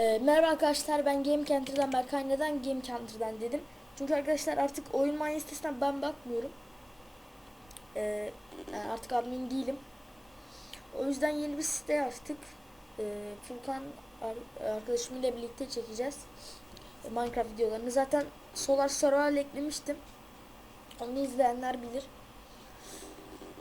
Ee, merhaba arkadaşlar ben Game Counter'dan Berkay neden Game Counter'dan dedim. Çünkü arkadaşlar artık oyun manya sitesinden ben bakmıyorum. Ee, yani artık admin değilim. O yüzden yeni bir site açtık. Ee, Furkan ar- arkadaşımla birlikte çekeceğiz. Ee, Minecraft videolarını. Zaten Solar Survival eklemiştim. Onu izleyenler bilir.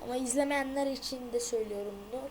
Ama izlemeyenler için de söylüyorum bunu.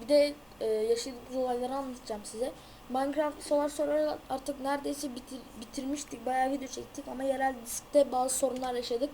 Bir de e, yaşadığımız olayları anlatacağım size. Minecraft Solar Survival artık neredeyse bitir, bitirmiştik. Bayağı video çektik ama yerel diskte bazı sorunlar yaşadık.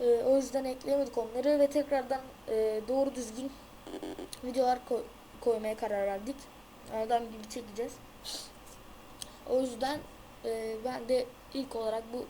E, o yüzden ekleyemedik onları ve tekrardan e, doğru düzgün videolar koy- koymaya karar verdik. Adam gibi çekeceğiz. O yüzden e, ben de ilk olarak bu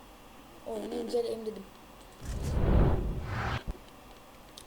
oyunu inceleyeyim dedim.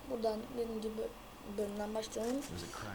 Buradan birinci bö- bölümden başlayalım.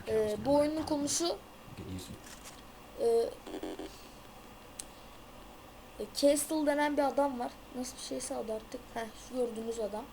Ee, bu oyunun konusu e, e, Castle denen bir adam var. Nasıl bir şeyse adı artık. Heh, şu gördüğünüz adam.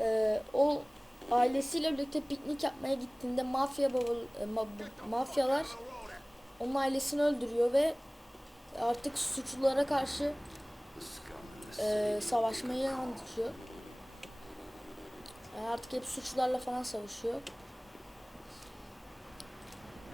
E, o ailesiyle birlikte piknik yapmaya gittiğinde mafya baba, e, ma- mafyalar onun ailesini öldürüyor ve artık suçlulara karşı e, savaşmayı anlatıyor. Yani artık hep suçlularla falan savaşıyor.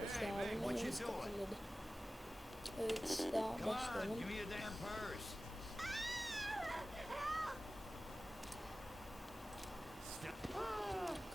Of ya, bu what neyimiz you doing? takılıyordu. Evet, on, başlayalım.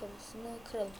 Kafasını kıralım.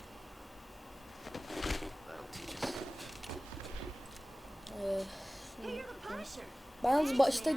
Ben yalnız başta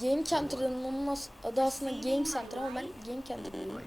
Game Center'ın onun adı aslında Game Center ama ben Game Center diyorum.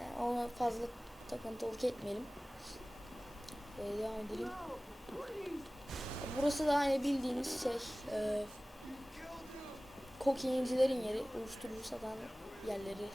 Yani ona fazla takıntılık etmeyelim. Ee, devam edelim. Burası da hani bildiğiniz şey e, kokaincilerin yeri, uyuşturucu satan yerleri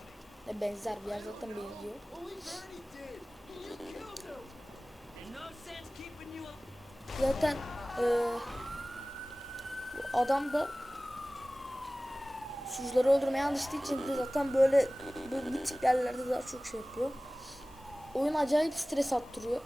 ne benzer bir yer zaten benziyor. Zaten e, adam da suçluları öldürmeye alıştığı için de zaten böyle böyle bu tip yerlerde daha çok şey yapıyor. Oyun acayip stres attırıyor.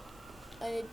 Hani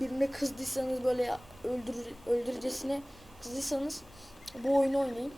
birine kızdıysanız böyle öldürür, öldürücesine kızdıysanız bu oyunu oynayın.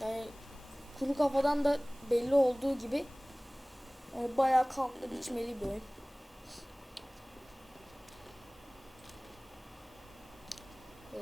Yani kuru kafadan da belli olduğu gibi yani bayağı kanlı biçmeli bir oyun. Ee,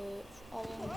bunu.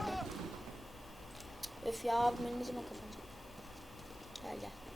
Öf ya abim ne zaman kapanacak? Gel gel.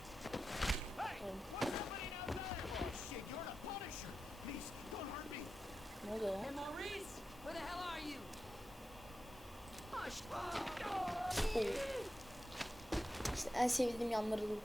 You? Hush. Oo. İşte en sevdiğim yanları bu.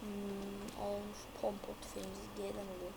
Hmm, almış pompa tüfeğimizi G'den alıyor.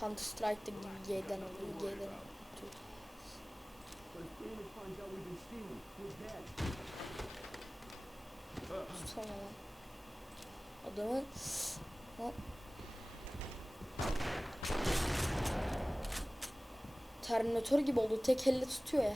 Counter Strike'da G'den alıyor. G'den alıyor. Tutsana lan. Adamı Hop. Terminator gibi oldu. Tek elle tutuyor ya.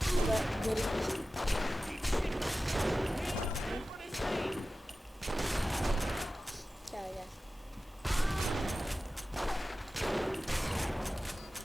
Bu da garip bir şey.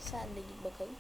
Sen de git bakalım.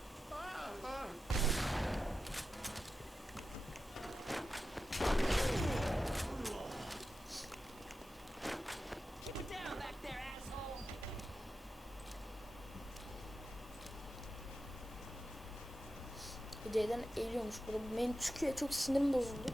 C'den eğiliyormuş burada. Benim çıkıyor. Çok sinirim bozuldu.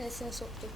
Çenesine soktu.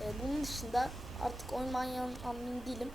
Ee, bunun dışında artık oyun manyağın admini değilim.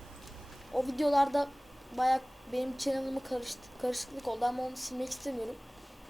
O videolarda bayağı benim channel'ımı karıştı, karışıklık oldu ama onu silmek istemiyorum.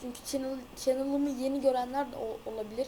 Çünkü channel, channel'ımı yeni görenler de o- olabilir.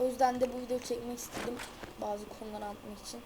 O yüzden de bu videoyu çekmek istedim. Bazı konuları anlatmak için.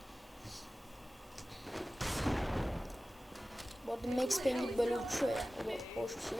Bu arada Max Payne gibi böyle uçuyor ya. O da hoş bir şey.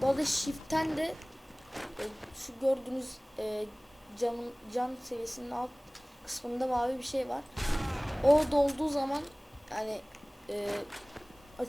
Bu arada Shift'ten de e, şu gördüğünüz e, canın can seviyesinin alt kısmında mavi bir şey var. O dolduğu zaman yani e, aç,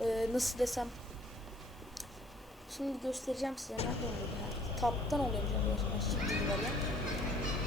e, nasıl desem şimdi göstereceğim size nerede oluyor bu? Taptan oluyor böyle.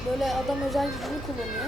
Böyle adam özel gücünü kullanıyor.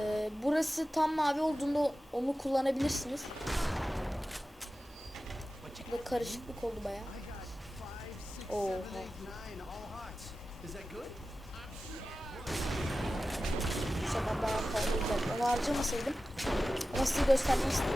Ee, burası tam mavi olduğunda onu kullanabilirsiniz. Burada karışıklık oldu baya. Oh? İşte ben daha güzel. Onu harcamasaydım. Ama size göstermek istedim.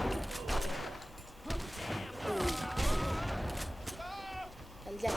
Gel gel.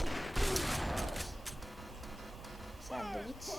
Sen de git.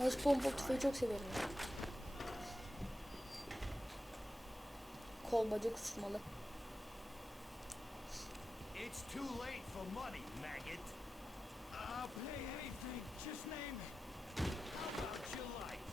Ben şu pompa tüfeği çok severim. Kol bacak uçurmalı. It's too late for money, maggot. I'll pay anything. Just name it. How about your life?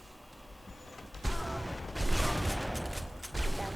Gel.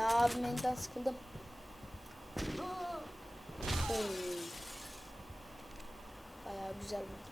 Ya abi menüden sıkıldım. Oy. Bayağı güzel bu.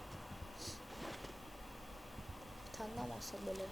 Bir tane daha varsa böyle.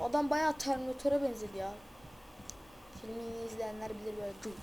Adam bayağı Terminator'a benzedi ya. Filmini izleyenler bilir böyle.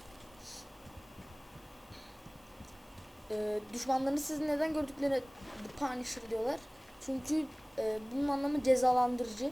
Ee, düşmanlarını siz neden gördüklerine The Punisher diyorlar. Çünkü e, bunun anlamı cezalandırıcı.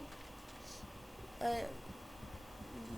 E,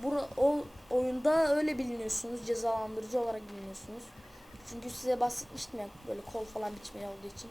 bura, o oyunda öyle biliniyorsunuz. Cezalandırıcı olarak biliniyorsunuz. Çünkü size bahsetmiştim ya böyle kol falan biçmeli olduğu için.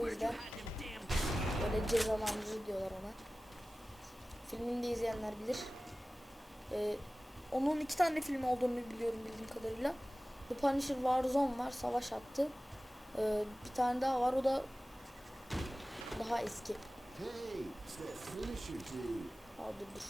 O yüzden böyle cezalandırıcı diyorlar ona. Filmini de izleyenler bilir. Ee, onun iki tane film olduğunu biliyorum bildiğim kadarıyla. The Punisher Warzone var, savaş attı. Ee, bir tane daha var, o da daha eski. Hey. Aa, dur.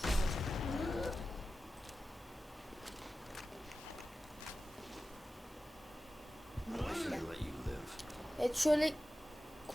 Evet şöyle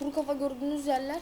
kuru kafa gördüğünüz yerler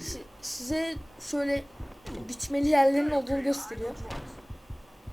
si- size şöyle biçmeli yerlerin olduğunu gösteriyor.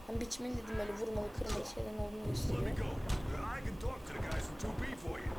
Yani biçmeli dedim böyle vurmalı kırmalı şeylerin olduğunu gösteriyor. go. I can talk to the guys from 2B for you.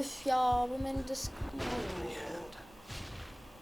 Öf ya bu menüde sıkıldım.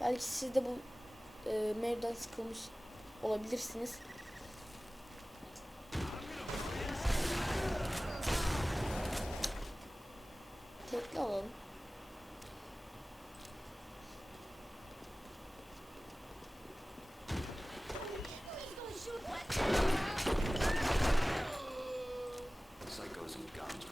Belki siz de bu e, menüden sıkılmış olabilirsiniz.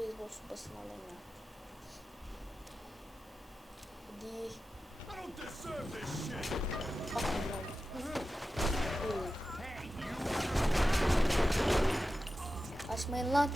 Beyzbol sopasını alalım ya. Hadi. Bak. Açmayın lan.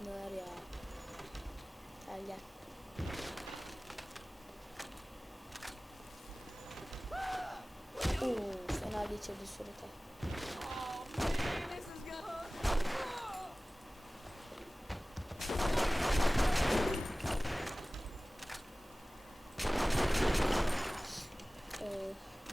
Bunlar ya. Gel gel. Oo, fena geçirdi surata.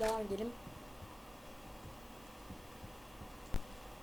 Devam edelim.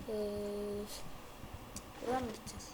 Ee, mı gideceğiz?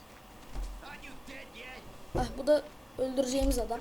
Ah bu da öldüreceğimiz adam.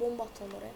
Bomba atalım oraya.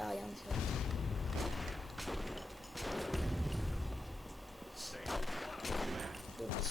Ya yanlış yaptım.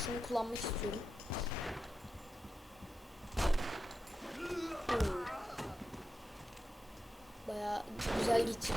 Şunu kullanmak istiyorum. Oo. Baya güzel geçirdim.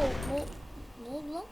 Oh, ne, ne oldu lan?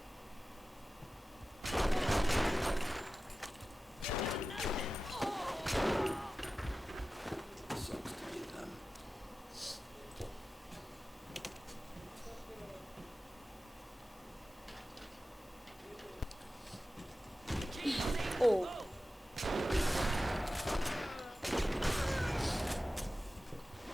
Oh.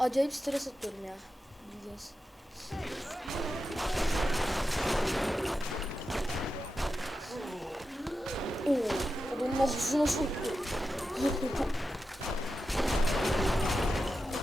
Acayip stres atıyorum ya. Bildiğiniz. Oo, adamın ağzına soktu.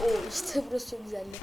Oo, işte burası güzeldi.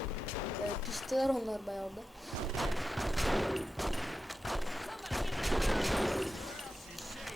Ee, piştiler onlar bayağı da.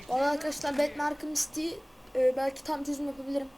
Valla arkadaşlar Batman Arkham City e, belki tam çözüm yapabilirim.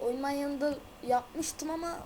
Oyun manyağında yapmıştım ama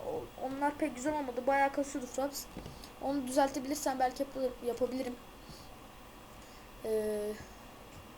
onlar pek güzel olmadı. Bayağı kasıyordu Fraps. Onu düzeltebilirsem belki yapabilirim. Ee,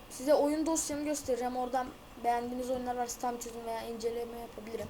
size oyun dosyamı göstereceğim. Oradan beğendiğiniz oyunlar varsa tam çözüm veya inceleme yapabilirim.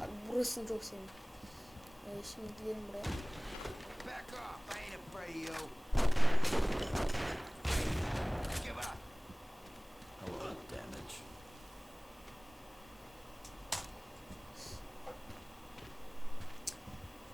Abi burasını çok sevdim. Ee, şimdi gidelim buraya.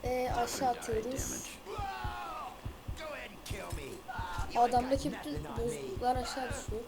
Ee, aşağı atıyoruz. Adamdaki bütün bozuklar aşağı düşüyor.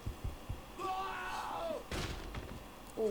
Whoa!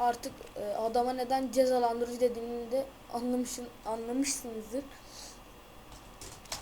Artık e, adama neden cezalandırıcı dediğini de anlamışsın, anlamışsınızdır.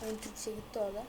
Yani Türkçe gitti orada.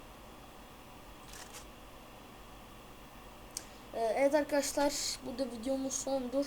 Ee, evet arkadaşlar bu da videomuz sondur.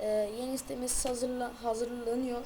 Ee, yeni sitemiz hazırla, hazırlanıyor.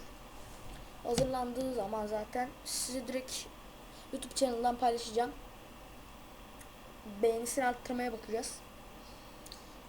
Hazırlandığı zaman zaten size direkt YouTube kanalından paylaşacağım. Beğenisini arttırmaya bakacağız.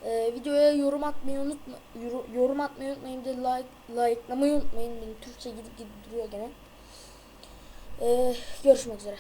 Ee, videoya yorum atmayı unutma yoru- yorum atmayı unutmayın de like likelamayı unutmayın. Benim Türkçe gidip gidip duruyor gene. Ee, görüşmek üzere.